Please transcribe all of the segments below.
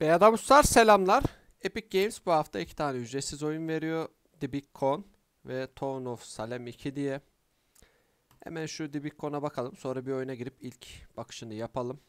Beyadamutlar selamlar. Epic Games bu hafta iki tane ücretsiz oyun veriyor. The Big Con ve Town of Salem 2 diye. Hemen şu The Big Con'a bakalım. Sonra bir oyuna girip ilk bakışını yapalım.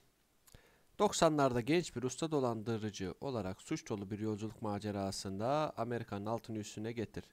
90'larda genç bir usta dolandırıcı olarak suç dolu bir yolculuk macerasında Amerika'nın altını üstüne getir.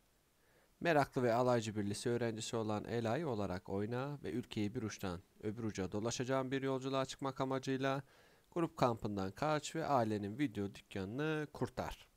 Meraklı ve alaycı bir lise öğrencisi olan Eli olarak oyna ve ülkeyi bir uçtan öbür uca dolaşacağın bir yolculuğa çıkmak amacıyla grup kampından kaç ve ailenin video dükkanını kurtar.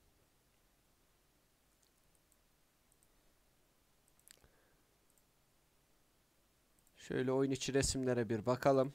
Şöyle oyun içi resimlere bir bakalım.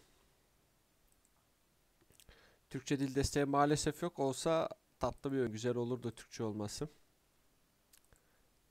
Türkçe dil desteği maalesef yok. Olsa tatlı bir oyun. Güzel olurdu Türkçe olması.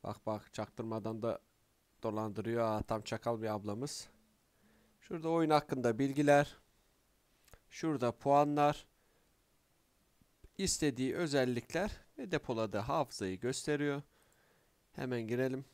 Bak bak çaktırmadan da dolandırıyor. Aa, tam çakal bir ablamız. Şurada oyun hakkında bilgiler. Şurada puanlar. istediği özellikler ve depoladığı hafızayı gösteriyor. Hemen girelim.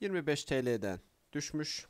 25 TL'den düşmüş.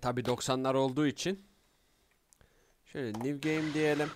Tabi 90'lar olduğu için şöyle new game diyelim.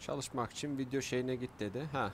Çalışmak için video şeyine git dedi. Ha.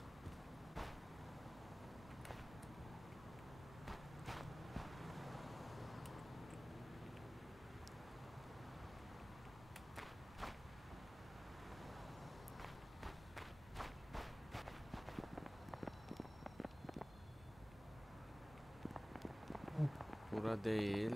Bura değil.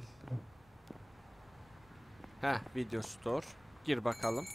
Ha, video store. Gir bakalım.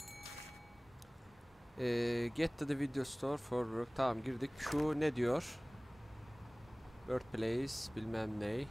Ee, get to the video store for work. Tamam girdik. Şu ne diyor? Birthplace bilmem ne.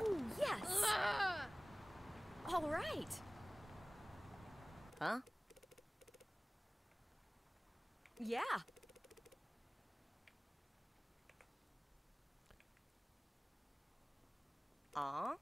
Ooh, yes. All right. Huh? Yeah. Aw.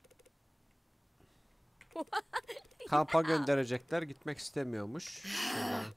Kampa gönderecekler. Gitmek istemiyormuş. Şuradan.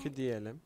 12 diyelim.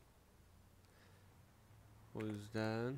O yüzden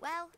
Well,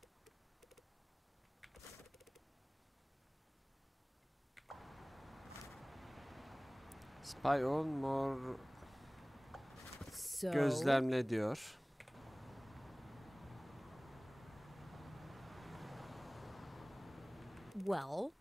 spy on more So. gözlemle diyor. Well,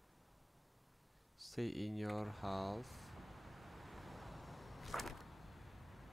Stay in your house.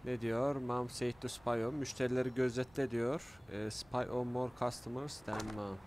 Ne diyor? Mom said to spy on. Müşterileri gözetle diyor. Ee, spy on more customers than mom.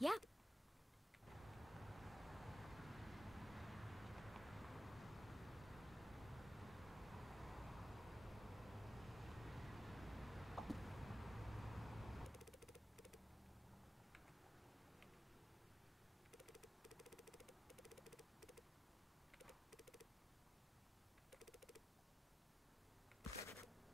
yeah.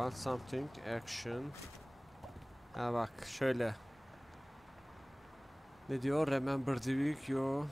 Want something action. Ha bak şöyle. Ne diyor? Remember the week you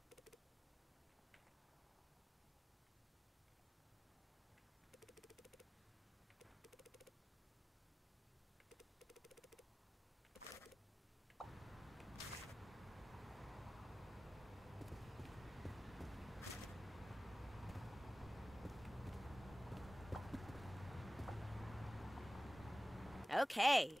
Okay.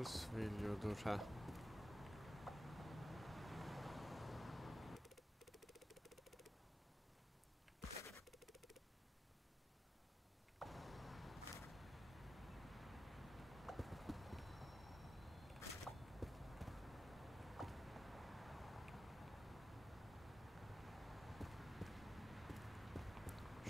Nasıl veriliyordur ha?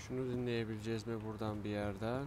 Şunu dinleyebileceğiz mi buradan bir yerden?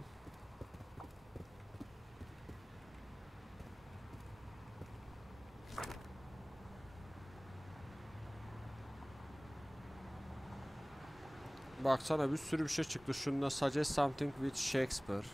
Baksana bir sürü bir şey çıktı. Şunda suggest something with Shakespeare.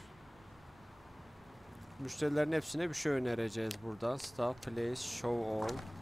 Müşterilerin hepsine bir şey önereceğiz buradan. Stop, place, show all.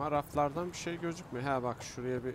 Ama raflardan bir şey gözükmüyor. Ha bak şuraya bir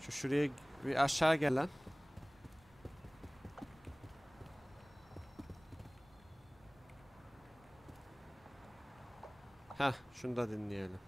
Şu şuraya bir aşağı gelen. Heh, şunu da dinleyelim.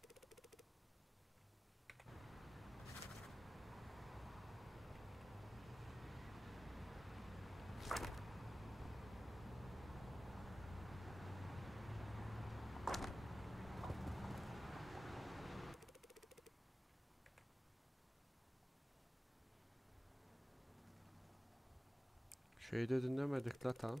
Şeyi de dinlemedik la tam.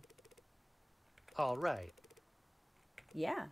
All right. Yeah.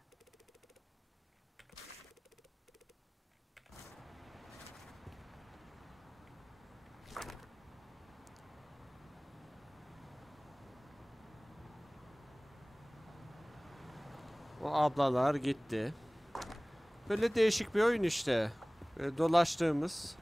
O ablalar gitti. Böyle değişik bir oyun işte. Böyle dolaştığımız.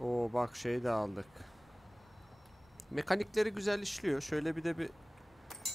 Oo bak şeyi de aldık. Mekanikleri güzel işliyor. Şöyle bir de bir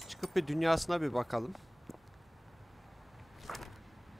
çıkıp bir dünyasına bir bakalım.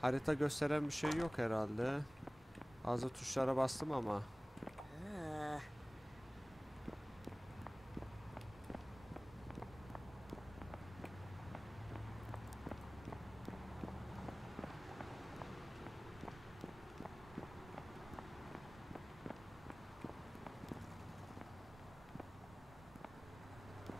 Harita gösteren bir şey yok herhalde. Bazı tuşlara bastım ama.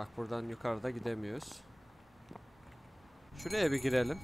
Bak buradan yukarıda gidemiyoruz. Şuraya bir girelim.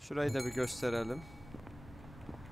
Şurayı da bir gösterelim.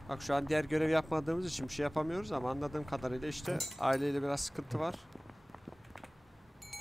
Bak şu an diğer görev yapmadığımız için bir şey yapamıyoruz ama anladığım kadarıyla işte aileyle biraz sıkıntı var.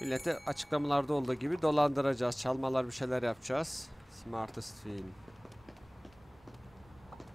Millete açıklamalarda olduğu gibi dolandıracağız. Çalmalar bir şeyler yapacağız. Smartest film.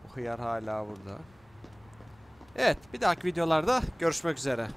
O hıyar hala burada. Evet bir dahaki videolarda görüşmek üzere.